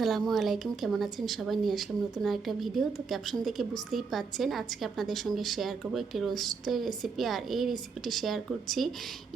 আসসালামু আলাইকুম। কেমন আছেন? সবাই নিয়ে আসলাম নতুন একটা ভিডিও তো ক্যাপশন দেখে বুঝতেই পাচ্ছেন, আজকে আপনাদের সঙ্গে শেয়ার করব একটি রোস্টের রেসিপি আর এই রেসিপিটি শেয়ার করছি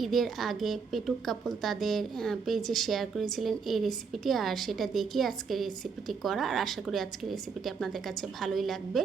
ঈদের আগে পেটুক কাপল তাদের পেজে শেয়ার করেছিলেন এই রেসিপিটি আর সেটা দেখে আজকের রেসিপিটি করা। আর আশা করি আজকের রেসিপিটি আপনাদের কাছে ভালোই লাগবে।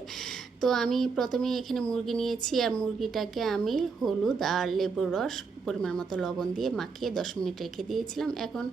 তো আমি প্রথমে এখানে মুরগি নিয়েছি। আর মুরগিটাকে আমি হলুদ আর লেবুর রস পরিমাণ মতো লবণ দিয়ে মাখিয়ে দশ মিনিট রেখে দিয়েছিলাম। এখন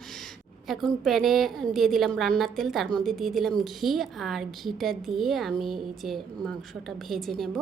এখন প্যানে দিয়ে দিলাম রান্নার তেল, তার মধ্যে দিয়ে দিলাম ঘি, আর ঘিটা দিয়ে আমি এই যে মাংসটা ভেজে নেব।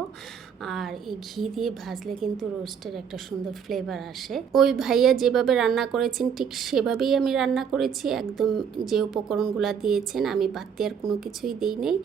আর এই ঘি দিয়ে ভাজলে কিন্তু রোস্টের একটা সুন্দর ফ্লেভার আসে। ওই ভাইয়া যেভাবে রান্না করেছেন, ঠিক সেভাবেই আমি রান্না করেছি। একদম যে উপকরণগুলো দিয়েছেন, আমি বাড়তি আর কোনো কিছুই দিই নেই।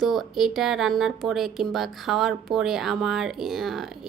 তো এটা রান্নার পরে কিংবা খাওয়ার পরে আমার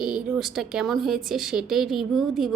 এই রোস্টটা কেমন হয়েছে সেটাই রিভিউ দিব।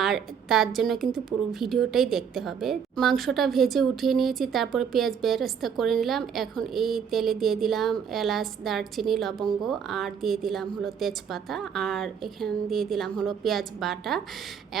আর তার জন্য কিন্তু পুরো ভিডিওটাই দেখতে হবে। মাংসটা ভেজে উঠিয়ে নিয়েছি, তারপরে পেঁয়াজ বেরেস্তা করে নিলাম। এখন এই তেলে দিয়ে দিলাম এলাচ, দারচিনি, লবঙ্গ আর দিয়ে দিলাম হলো তেজপাতা আর এখানে দিয়ে দিলাম হলো পেঁয়াজ বাটা।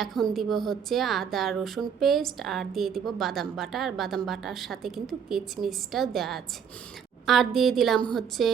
এখন দিব হচ্ছে আদা, রসুন পেস্ট আর দিয়ে দিব বাদাম বাটা। আর বাদাম বাটার সাথে কিন্তু কিচমিচটাও দেওয়া আছে। আর দিয়ে দিলাম হচ্ছে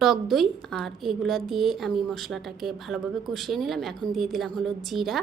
টক দই। আর এগুলা দিয়ে আমি মশলাটাকে ভালোভাবে কষিয়ে নিলাম। এখন দিয়ে দিলাম হলো জিরা।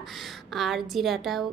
আর জিরাটাও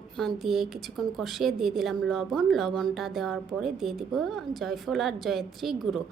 দিয়ে কিছুক্ষণ কষিয়ে দিয়ে দিলাম লবণ। লবণটা দেওয়ার পরে দিয়ে দিব জয়ফল আর জয়ত্রী গুঁড়ো।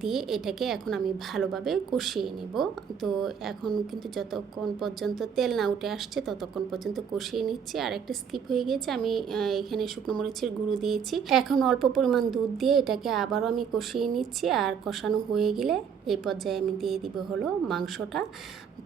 দিয়ে এটাকে এখন আমি ভালোভাবে কষিয়ে নেব। তো এখন কিন্তু যতক্ষণ পর্যন্ত তেল না উঠে আসছে, ততক্ষণ পর্যন্ত কষিয়ে নিচ্ছি। আর একটা স্কিপ হয়ে গেছে আমি এখানে শুকনো মরিচের গুঁড়ো দিয়েছি। এখন অল্প পরিমাণ দুধ দিয়ে এটাকে আবারও আমি কষিয়ে নিচ্ছি আর কষানো হয়ে গেলে এই পর্যায়ে আমি দিয়ে দিব হলো মাংসটা।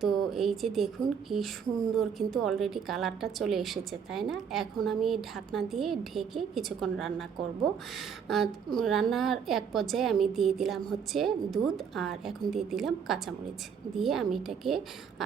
তো এই যে দেখুন কি সুন্দর কিন্তু অলরেডি কালারটা চলে এসেছে, তাই না? এখন আমি ঢাকনা দিয়ে ঢেকে কিছুক্ষণ রান্না করব। রান্নার এক পর্যায়ে আমি দিয়ে দিলাম হচ্ছে দুধ আর এখন দিয়ে দিলাম কাঁচামরিচ। দিয়ে আমি এটাকে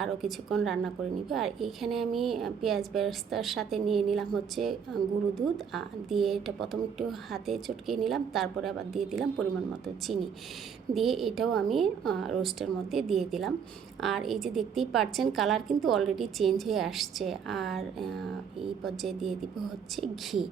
আরও কিছুক্ষণ রান্না করে নিব। আর এখানে আমি পেঁয়াজ বেরেস্তার সাথে নিয়ে নিলাম হচ্ছে গুঁড়ো দুধ। দিয়ে এটা প্রথম একটু হাতে চটকে নিলাম, তারপরে আবার দিয়ে দিলাম পরিমাণ মতো চিনি দিয়ে এটাও আমি রোস্টের মধ্যে দিয়ে দিলাম। আর এই যে দেখতেই পাচ্ছেন কালার কিন্তু অলরেডি চেঞ্জ হয়ে আসছে। আর এই পর্যায়ে দিয়ে দিব হচ্ছে ঘি।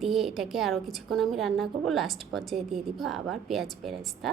দিয়ে এটাকে আরও কিছুক্ষণ আমি রান্না করব লাস্ট পর্যায়ে দিয়ে দিব আবার পেঁয়াজ বেরেস্তা।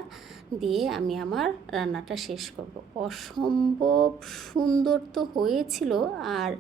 দিয়ে আমি আমার রান্নাটা শেষ করব। অসম্ভব সুন্দর তো হয়েছিল। আর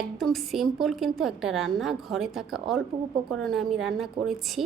একদম সিম্পল কিন্তু একটা রান্না। ঘরে থাকা অল্প উপকরণে আমি রান্না করেছি।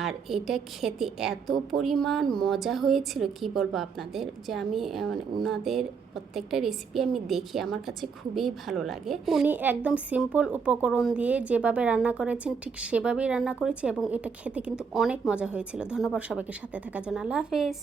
আর এটা খেতে এত পরিমাণ মজা হয়েছিল, কি বলব আপনাদের? যে আমি মানে ওনাদের প্রত্যেকটা রেসিপি আমি দেখি, আমার কাছে খুবই ভালো লাগে। উনি একদম সিম্পল উপকরণ দিয়ে যেভাবে রান্না করেছেন, ঠিক সেভাবেই রান্না করেছি এবং এটা খেতে কিন্তু অনেক মজা হয়েছিল। ধন্যবাদ সবাইকে সাথে থাকার জন্য। আল্লাহ হাফেজ।